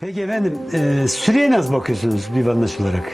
Peki efendim e, Suriye'ye nasıl bakıyorsunuz bir vatandaş olarak?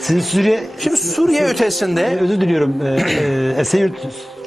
Sizin Suriye... Şimdi Suriye E, ötesinde özür diliyorum. E, e, Esenyurt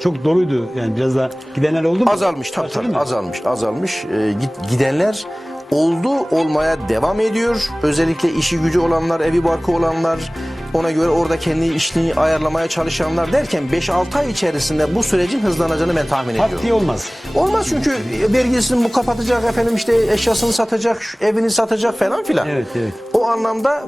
çok doluydu. Yani biraz daha gidenler oldu mu? azalmış tabii tabii mı? azalmış azalmış Ee, git- gidenler oldu olmaya devam ediyor. Özellikle işi gücü olanlar, evi barkı olanlar, ona göre orada kendi işini ayarlamaya çalışanlar derken 5-6 ay içerisinde bu sürecin hızlanacağını ben tahmin ediyorum. Diye olmaz. Olmaz çünkü vergisini bu kapatacak efendim işte eşyasını satacak, evini satacak falan filan. Evet, evet. O anlamda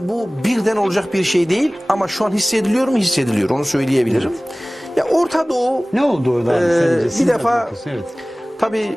bu birden olacak bir şey değil ama şu an hissediliyor mu hissediliyor onu söyleyebilirim. Ya Orta Doğu Ne oldu orada sence? bir defa- bakıyorsunuz? Evet. tabii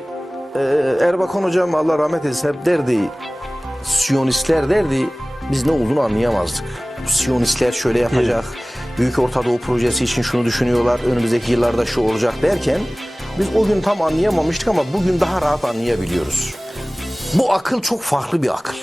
e, Erbakan hocam Allah rahmet eylesin hep derdi Siyonistler derdi biz ne olduğunu anlayamazdık. Siyonistler şöyle yapacak. Büyük Orta Doğu projesi için şunu düşünüyorlar. Önümüzdeki yıllarda şu olacak derken biz o gün tam anlayamamıştık ama bugün daha rahat anlayabiliyoruz. Bu akıl çok farklı bir akıl.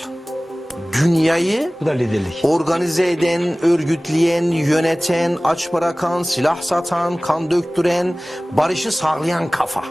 Dünyayı Bu da liderlik. organize eden, örgütleyen, yöneten, aç bırakan, silah satan, kan döktüren, barışı sağlayan kafa.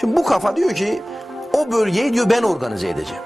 Şimdi bu kafa diyor ki o bölgeyi diyor ben organize edeceğim.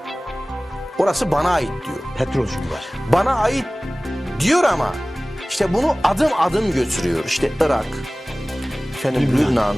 Orası bana ait diyor. Petrol çünkü var. Bana ait diyor ama işte bunu adım adım götürüyor. İşte Irak, efendim Lübnan, Lübnan,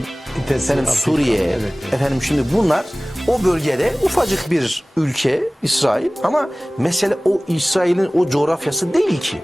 efendim Afrika. Suriye, Evet, evet. efendim şimdi bunlar o bölgede ufacık bir ülke İsrail ama mesele o İsrail'in o coğrafyası değil ki.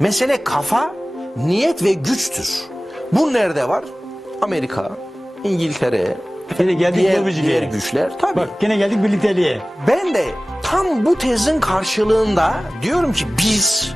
Mesele kafa, niyet ve güçtür. Bu nerede var? Amerika, İngiltere, Yine geldik diğer, diğer güçler. Tabii. Bak gene geldik birlikteliğe. Ben de tam bu tezin karşılığında diyorum ki biz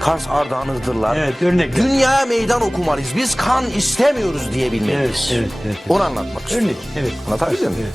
Kars Ardahan'ızdırlar. Evet, örnekler. Dünyaya meydan okumalıyız. Biz kan istemiyoruz diyebilmeliyiz. Evet, evet, evet, evet. Onu anlatmak istiyorum. Örnek, evet. Anlatabildim mi? Evet.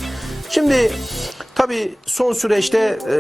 Şimdi tabii son süreçte e,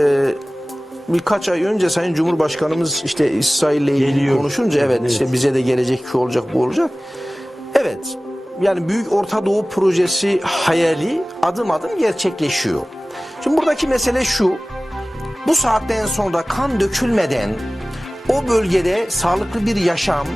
birkaç ay önce Sayın Cumhurbaşkanımız işte İsrail'le ilgili Geliyor. konuşunca evet, Evet. işte bize de gelecek şu olacak bu olacak. Evet yani Büyük Orta Doğu Projesi hayali adım adım gerçekleşiyor. Şimdi buradaki mesele şu. Bu saatten sonra kan dökülmeden o bölgede sağlıklı bir yaşam,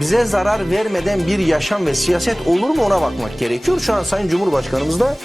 bize zarar vermeden bir yaşam ve siyaset olur mu ona bakmak gerekiyor. Şu an Sayın Cumhurbaşkanımız da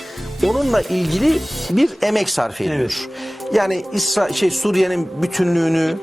onunla ilgili bir emek sarf ediyor. Yani İsra şey Suriye'nin bütünlüğünü,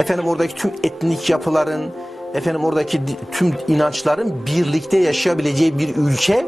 efendim oradaki tüm etnik yapıların, efendim oradaki tüm inançların birlikte yaşayabileceği bir ülke.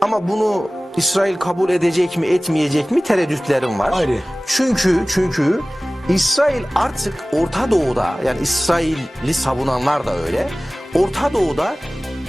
Ama bunu İsrail kabul edecek mi, etmeyecek mi tereddütlerim var. Ayrı. Çünkü çünkü İsrail artık Orta Doğu'da yani İsrail'i savunanlar da öyle. Orta Doğu'da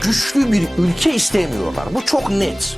güçlü bir ülke istemiyorlar. Bu çok net.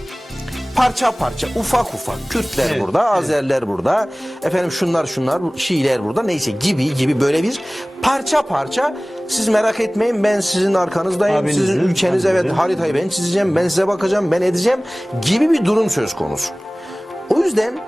Parça parça, ufak ufak. Kürtler Evet, burada, Azerler burada, efendim şunlar şunlar, Şiiler burada neyse gibi gibi böyle bir parça parça. Siz merak etmeyin ben sizin arkanızdayım. Abinizin, sizin ülkeniz evet abinizin. haritayı ben çizeceğim, ben size bakacağım, ben edeceğim gibi bir durum söz konusu. O yüzden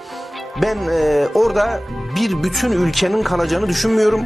ben e, orada bir bütün ülkenin kalacağını düşünmüyorum.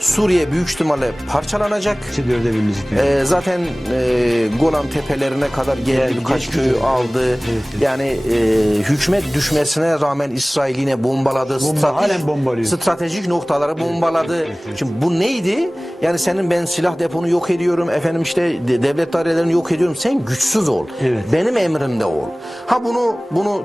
Suriye büyük ihtimalle parçalanacak. İşte dörde bir müzik. E, zaten e, Golan tepelerine kadar Geldi, birkaç köyü aldı. Evet, evet. Yani e, hükümet düşmesine rağmen İsrail yine bombaladı. Bomba- bombalıyor. Stratejik noktaları bombaladı. evet, evet. Şimdi bu neydi? Yani senin ben silah deponu yok ediyorum. Efendim işte de- devlet dairelerini yok ediyorum. Sen güçsüz ol. Evet. Benim emrimde ol. Ha bunu bunu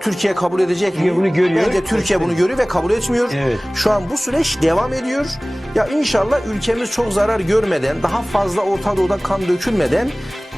Türkiye kabul edecek mi? Bunu görüyor. Bence Türkiye bunu görüyor ve kabul etmiyor. Evet. Şu an bu süreç devam ediyor. Ya inşallah ülkemiz çok zarar görmeden, daha fazla Orta Doğu'da kan dökülmeden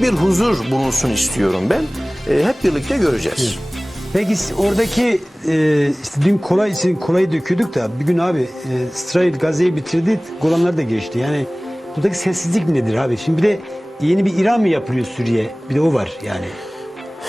bir huzur bulunsun istiyorum ben. Ee, hep birlikte göreceğiz. Peki oradaki e, işte dün kolay için kolayı döküyorduk da bir gün abi e, İsrail Gazze'yi bitirdi, Golanlar da geçti. Yani buradaki sessizlik nedir abi? Şimdi bir de yeni bir İran mı yapılıyor Suriye? Bir de o var yani.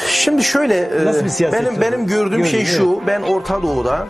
Şimdi şöyle e, Nasıl bir siyaset benim benim gördüğüm Gördüm, şey şu. Ben Orta Doğu'da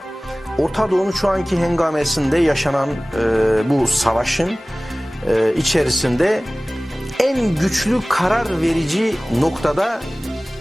Orta Doğu'nun şu anki hengamesinde yaşanan e, bu savaşın e, içerisinde en güçlü karar verici noktada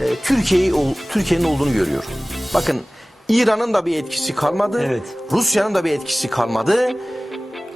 e, Türkiye'yi Türkiye'nin olduğunu görüyorum. Bakın İran'ın da bir etkisi kalmadı. Evet. Rusya'nın da bir etkisi kalmadı.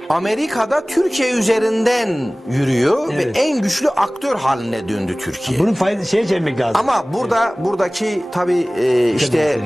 Amerika'da Türkiye üzerinden yürüyor Evet. ve en güçlü aktör haline döndü Türkiye. Bunun fayda şeye çevirmek lazım. Ama burada buradaki tabii e, işte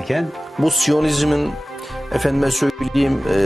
bu Siyonizmin efendime söyleyeyim e,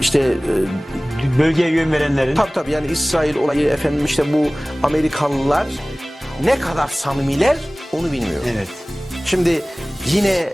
işte e, bölgeye yön verenlerin tabii tabii yani İsrail olayı efendim işte bu Amerikalılar ne kadar samimiler onu bilmiyorum. Evet. Şimdi yine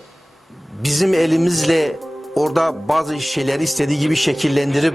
bizim elimizle orada bazı şeyleri istediği gibi şekillendirip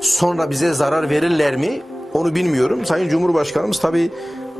sonra bize zarar verirler mi? Onu bilmiyorum. Sayın Cumhurbaşkanımız tabii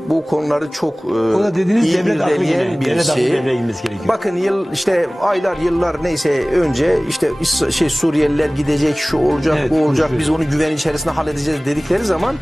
bu konuları çok e, dediğiniz iyi devlet aklı irdeleyen gibi. Devlet aklı birisi. devreye girmesi gerekiyor. Bakın yıl işte aylar yıllar neyse önce işte İs- şey Suriyeliler gidecek şu olacak Evet, bu olacak konuşuyoruz. biz onu güven içerisinde halledeceğiz dedikleri zaman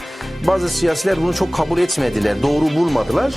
bazı siyasiler bunu çok kabul etmediler. Doğru bulmadılar.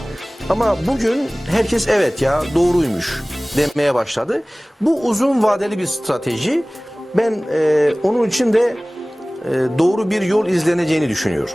Ama bugün herkes evet ya doğruymuş demeye başladı. Bu uzun vadeli bir strateji. Ben e, onun için de e, doğru bir yol izleneceğini düşünüyorum.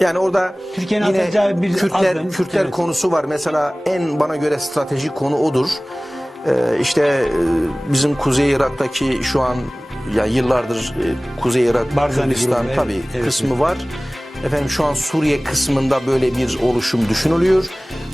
Yani orada Türkiye'nin yine bir Kürtler, adım, Kürtler evet. konusu var. Mesela en bana göre stratejik konu odur. Ee, işte e, bizim Kuzey Irak'taki şu an ya yıllardır e, Kuzey Irak Barzani Kürdistan grubu, tabii evet, evet, kısmı var. Efendim şu an Suriye kısmında böyle bir oluşum düşünülüyor.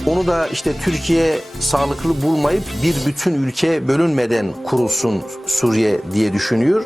Onu da işte Türkiye sağlıklı bulmayıp bir bütün ülke bölünmeden kurulsun Suriye diye düşünüyor.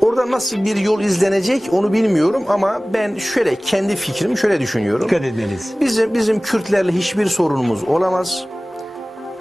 Orada nasıl bir yol izlenecek onu bilmiyorum ama ben şöyle kendi fikrimi şöyle düşünüyorum. Dikkat etmeliyiz. Bizim bizim Kürtlerle hiçbir sorunumuz olamaz.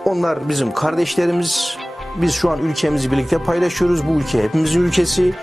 Onlar bizim kardeşlerimiz. Biz şu an ülkemizi birlikte paylaşıyoruz. Bu ülke hepimizin ülkesi.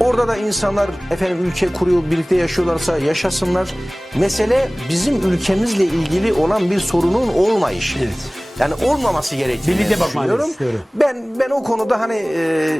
Orada da insanlar efendim ülke kuruyor, birlikte yaşıyorlarsa yaşasınlar. Mesele bizim ülkemizle ilgili olan bir sorunun olmayışı. Evet. Yani olmaması gerektiğini Birlikte düşünüyorum. Ben ben o konuda hani e,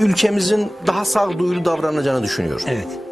ülkemizin daha sağduyulu davranacağını düşünüyorum. Evet.